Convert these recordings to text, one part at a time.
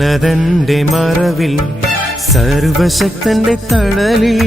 അത്യുന്നതന്റെ മറവിൽ സർവശക്തന്റെ തണലിൽ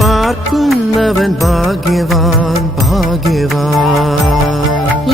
പാർക്കുന്നവൻ ഭാഗ്യവാൻ ഭാഗ്യവാൻ.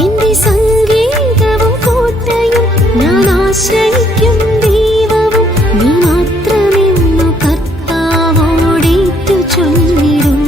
എന്റെ സംഗീതവും കോട്ടയും ഞാൻ ആശ്രയിക്കും ദൈവവും. നീ മാത്രമെന്നു കർത്താവോടേറ്റു ചൊല്ലിടും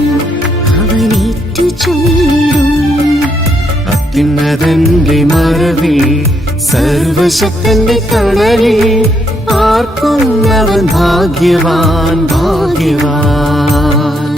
അവനേറ്റു ചൊല്ലിടും അത്യുന്നതന്റെ മറവിൽ സർവശക്തന്റെ തണലിൽ പാർക്കുന്നവൻ ഭാഗ്യവാൻ ഭാഗ്യവാൻ.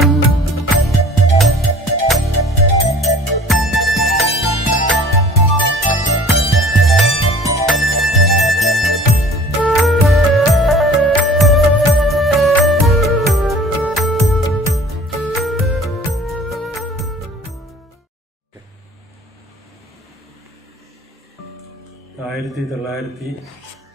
ആയിരത്തി തൊള്ളായിരത്തി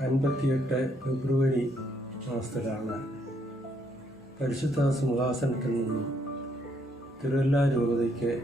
അൻപത്തിയെട്ട് ഫെബ്രുവരി മാസത്തിലാണ് പരിശുദ്ധ സിംഹാസനത്തിൽ നിന്നും തിരുവല്ല രൂപതയ്ക്ക്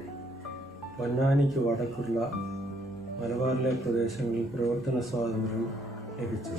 പൊന്നാനിക്ക് വടക്കുള്ള മലബാറിലെ പ്രദേശങ്ങളിൽ പ്രവർത്തന സ്വാതന്ത്ര്യം ലഭിച്ചു.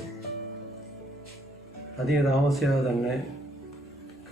അധിക താമസിയാതെ തന്നെ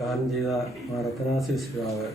കാലം ചെയ്ത മാറത്തനാസിസ് രാവ്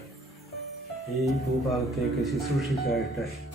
ഈ ഭൂഭാഗത്തേക്ക് ശുശ്രൂഷയ്ക്കായിട്ട്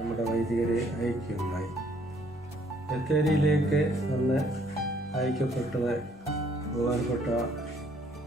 നമ്മുടെ വൈദികരെ അയക്കുകയുണ്ടായി. ബത്തേരിയിലേക്ക് വന്ന് അയക്കപ്പെട്ടത് ബഹുമാനപ്പെട്ട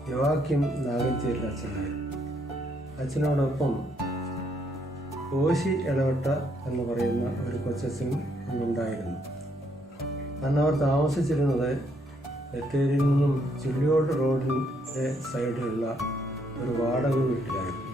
യുവാക്യം നാഗഞ്ചേരി അച്ഛനായിരുന്നു അച്ഛനോടൊപ്പം കോശി ഇടവട്ട എന്ന് പറയുന്ന ഒരു കൊച്ചച്ഛൻ അന്നുണ്ടായിരുന്നു. അവർ താമസിച്ചിരുന്നത് ബത്തേരിയിൽ നിന്നും ചുള്ളിയോട് റോഡിന്റെ സൈഡിലുള്ള ഒരു വാടക വീട്ടിലായിരുന്നു.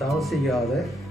താമസിക്കാതെ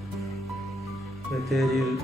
ബത്തേരിയിൽ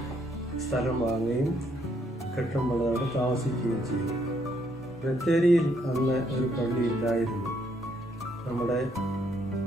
സ്ഥലം വാങ്ങുകയും കെട്ടം പണിതവിടെ താമസിക്കുകയും ചെയ്തു. ബത്തേരിയിൽ അന്ന് ഒരു പള്ളി ഇല്ലായിരുന്നു. നമ്മുടെ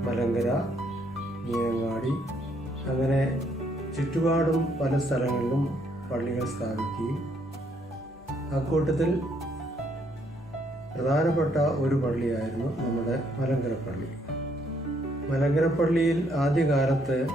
മലങ്കര മീനങ്ങാടി അങ്ങനെ ചുറ്റുപാടും പല സ്ഥലങ്ങളിലും പള്ളികൾ സ്ഥാപിക്കുകയും അക്കൂട്ടത്തിൽ പ്രധാനപ്പെട്ട ഒരു പള്ളിയായിരുന്നു നമ്മുടെ മലങ്കര പള്ളി. മലങ്കര പള്ളിയിൽ ആദ്യകാലത്ത്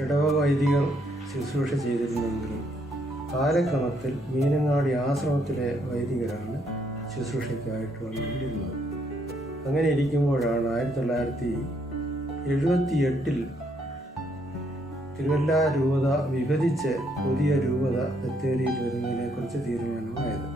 ഇടവ വൈദികർ ശുശ്രൂഷ ചെയ്തിരുന്നെങ്കിലും കാലക്രമത്തിൽ മീനങ്ങാടി ആശ്രമത്തിലെ വൈദികരാണ് ശുശ്രൂഷയ്ക്കായിട്ട് വന്നിരുന്നത്. അങ്ങനെ ഇരിക്കുമ്പോഴാണ് ആയിരത്തി തൊള്ളായിരത്തി എഴുപത്തി എട്ടിൽ തിരുവല്ല രൂപത വിഭജിച്ച് പുതിയ രൂപത ബത്തേരിയിൽ വരുന്നതിനെക്കുറിച്ച് തീരുമാനമായത്.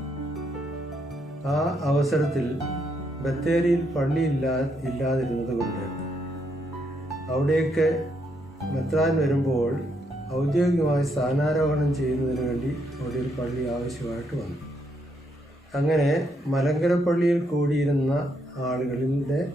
ആ അവസരത്തിൽ ബത്തേരിയിൽ പള്ളി ഇല്ലാ ഇല്ലാതിരുന്നത് കൊണ്ട് അവിടേക്ക് മെത്രാൻ വരുമ്പോൾ ഔദ്യോഗികമായി സ്ഥാനാരോഹണം ചെയ്യുന്നതിന് വേണ്ടി ഒരു പള്ളി ആവശ്യമായിട്ട് വന്നു. അങ്ങനെ മലങ്കര പള്ളിയിൽ കൂടിയിരുന്ന ആളുകളിലെ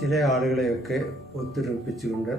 ചില ആളുകളെയൊക്കെ ഒത്തൊരുമിപ്പിച്ചുകൊണ്ട്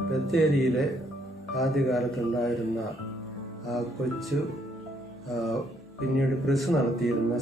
ബത്തേരിയിലെ ആദ്യകാലത്തുണ്ടായിരുന്ന ആ കൊച്ചു പിന്നീട് പ്രസ് നടത്തിയിരുന്ന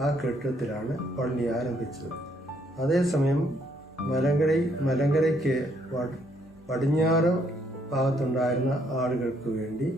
ആ കെട്ടിടത്തിലാണ് പള്ളി ആരംഭിച്ചത്. അതേസമയം മലങ്കര മലങ്കരയ്ക്ക് പടിഞ്ഞാറ് ഭാഗത്തുണ്ടായിരുന്ന ആളുകൾക്ക് വേണ്ടി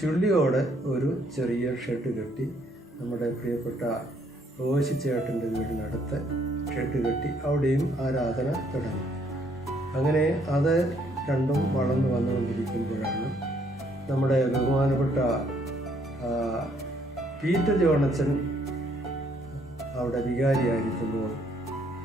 ചുള്ളിയോടെ ഒരു ചെറിയ ഷെഡ് കെട്ടി നമ്മുടെ പ്രിയപ്പെട്ട റോശി ചേട്ടന്റെ വീടിനടുത്ത് ഷെഡ് കെട്ടി അവിടെയും ആരാധന തുടങ്ങി. അങ്ങനെ അത് രണ്ടും വളർന്നു വന്നുകൊണ്ടിരിക്കുമ്പോഴാണ് നമ്മുടെ ബഹുമാനപ്പെട്ട പീറ്റർ ജോണച്ചൻ അവിടെ വികാരിയായിരിക്കുമ്പോൾ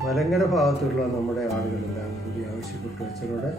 മലങ്കര ഭാഗത്തുള്ള നമ്മുടെ ആളുകളെല്ലാം കൂടി ആവശ്യപ്പെട്ടു അച്ഛനോട്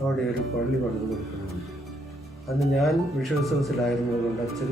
അവിടെ ഒരു പള്ളി പണിത് കൊടുക്കുന്നുണ്ട്. അന്ന് ഞാൻ വിശ്വാസത്തിലായിരുന്നതുകൊണ്ട് അച്ഛൻ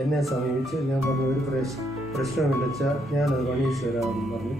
എന്നെ സമീപിച്ച് ഞാൻ പറഞ്ഞു ഒരു പ്രശ് പ്രശ്നമില്ല അച്ഛാ ഞാനത് പണിയിച്ച് തരാമെന്ന് പറഞ്ഞു.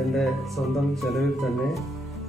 എന്റെ സ്വന്തം ചെലവിൽ തന്നെ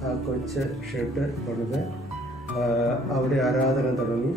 ആ കൊച്ച് ഷെഡ് പണിത് അവിടെ ആരാധന തുടങ്ങി.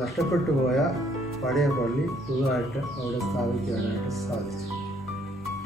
നഷ്ടപ്പെട്ടു പോയ പഴയ പള്ളി പുതുതായിട്ട് അവിടെ സ്ഥാപിക്കാനായിട്ട് സാധിച്ചു.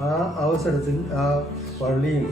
ആ അവസരത്തിൽ ആ പള്ളിയും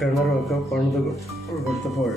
കിണറും ഒക്കെ പണിത് കൊടുത്തപ്പോൾ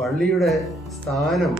പള്ളിയുടെ സ്ഥാനം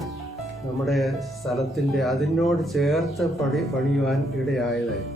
നമ്മുടെ സ്ഥലത്തിന്റെ അതിനോട് ചേർത്ത് പണി പണിയുവാൻ ഇടയായതായി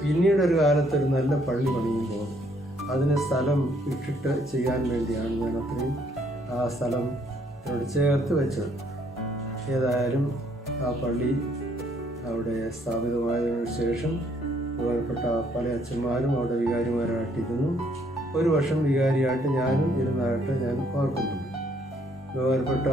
പിന്നീടൊരു കാലത്ത് ഒരു നല്ല പള്ളി പണിയുമ്പോൾ അതിന് സ്ഥലം ഇട്ടിട്ട് ചെയ്യാൻ വേണ്ടിയാണ് ഞാൻ അത്രയും ആ സ്ഥലം ഇതിനോട് ചേർത്ത് വെച്ചത്. ഏതായാലും ആ പള്ളി അവിടെ സ്ഥാപിതമായതിനു ശേഷം ബഹുമാനപ്പെട്ട പല അച്ഛന്മാരും അവിടെ വികാരിമാരായിട്ടിരുന്നു. ഒരു വർഷം വികാരിയായിട്ട് ഞാനും ഇരുന്നായിട്ട് ഞാൻ ഓർക്കുന്നുണ്ട്. ബഹുമാനപ്പെട്ട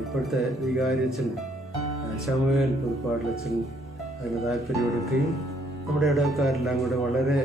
ഇപ്പോഴത്തെ വികാരി അച്ഛൻ ആ, ശമുവേൽ പുതുപ്പാട്ടിലച്ഛൻ അതിന് താല്പര്യമെടുക്കുകയും നമ്മുടെ ഇടവക്കാരെല്ലാം കൂടെ വളരെ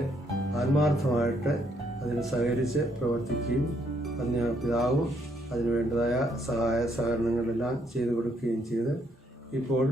ആത്മാർത്ഥമായിട്ട് അതിന് സഹകരിച്ച് പ്രവർത്തിക്കുകയും അന്യ പിതാവും അതിന് വേണ്ടതായ സഹായ സഹകരണങ്ങളെല്ലാം ചെയ്തു കൊടുക്കുകയും ചെയ്ത് ഇപ്പോൾ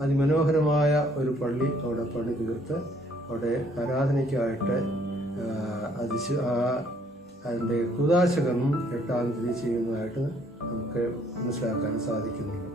അതിമനോഹരമായ ഒരു പള്ളി അവിടെ പണി തീർത്ത് അവിടെ ആരാധനയ്ക്കായിട്ട് അതിശ ആ അതിന്റെ കുദാശകർമ്മം എട്ടാം തീയതി ചെയ്യുന്നതായിട്ട് നമുക്ക് മനസ്സിലാക്കാൻ സാധിക്കുന്നുണ്ട്.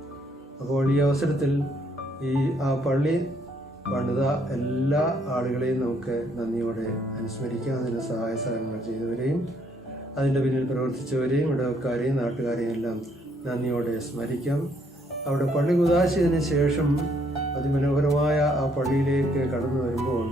അപ്പോൾ ഈ അവസരത്തിൽ ഈ ആ പള്ളി പണിത എല്ലാ ആളുകളെയും നമുക്ക് നന്ദിയോടെ അനുസ്മരിക്കാം. അതിന് സഹായ സഹകരണങ്ങൾ ചെയ്തവരെയും അതിന്റെ പിന്നിൽ പ്രവർത്തിച്ചവരെയും ഇടവക്കാരെയും നാട്ടുകാരെയും എല്ലാം നന്ദിയോടെ സ്മരിക്കാം. അവിടെ പള്ളി കുതാശിയതിന് ശേഷം അതിമനോഹരമായ ആ പള്ളിയിലേക്ക് കടന്നു വരുമ്പോൾ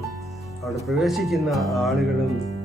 അവിടെ പ്രവേശിക്കുന്ന ആളുകളും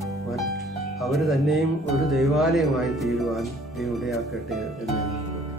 അവർ തന്നെയും ഒരു ദൈവാലയമായി തീരുവാൻ ദൈവടയാക്കട്ടെ എന്ന്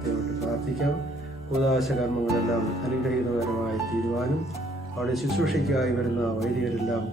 ദൈവത്തെ പ്രാർത്ഥിക്കാം. കൂതാശ കർമ്മങ്ങളെല്ലാം അനുഗ്രഹീതപരമായി തീരുവാനും അവിടെ ശുശ്രൂഷയ്ക്കായി വരുന്ന വൈദികരെല്ലാം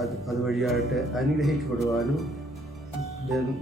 അത് അതുവഴിയായിട്ട് അനുഗ്രഹിക്കപ്പെടുവാനും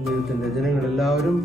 ദൈവത്തിന്റെ ജനങ്ങളെല്ലാവരും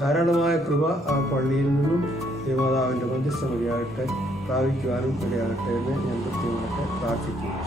ധാരാളമായ കൃപ ആ പള്ളിയിൽ നിന്നും ദേവമാതാവിന്റെ മധ്യസ്ഥ വഴിയായിട്ട് പ്രാപിക്കുവാനും ഇടയാകട്ടെ എന്ന് ഞാൻ കൃത്യമായിട്ട് പ്രാർത്ഥിക്കുന്നു.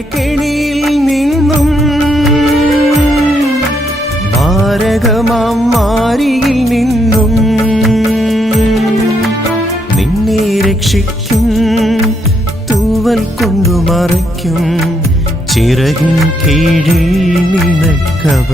കെണിയിൽ നിന്നും മാരകമാം മാരിയിൽ നിന്നും നിന്നെ രക്ഷിക്കും തൂവൽ കൊണ്ടു മറയ്ക്കും. ചിറകിൻ കീഴിൽ നിനക്കഭയമേകും.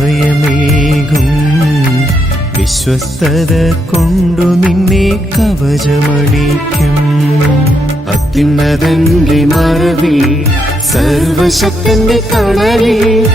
വിശ്വസ്തത കൊണ്ടു നിന്നെ കവചമണിക്കും. അത്യുന്നതന്റെ മറവിൽ സർവശക്തന്റെ തണലിൽ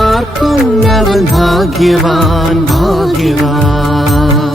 ആർക്കും അവൻ ഭാഗ്യവാൻ ഭാഗ്യവാൻ.